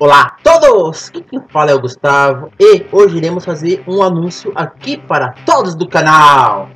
Olá a todos! Quem fala é o Gustavo e hoje iremos fazer um anúncio aqui para todos do canal.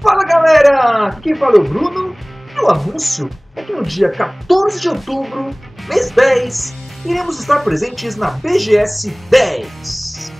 Fala galera, aqui fala é o Bruno e o anúncio é que no dia 14 de outubro, mês 10, iremos estar presentes na BGS 10.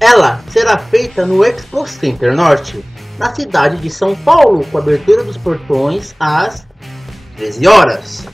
Ela será feita no Expo Center Norte, na cidade de São Paulo, com abertura dos portões às 13 horas.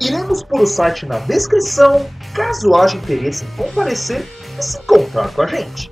Iremos pôr o site na descrição, caso haja interesse em comparecer e se encontrar com a gente.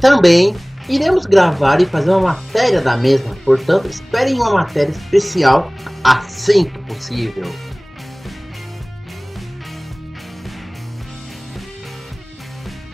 Também iremos gravar e fazer uma matéria da mesma, portanto esperem uma matéria especial assim que possível.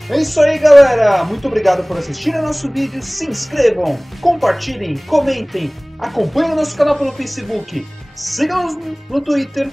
É isso aí, galera! Muito obrigado por assistir ao nosso vídeo. Se inscrevam, compartilhem, comentem, acompanhem o nosso canal pelo Facebook, sigam-nos no Twitter.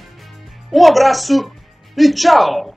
Um abraço e tchau!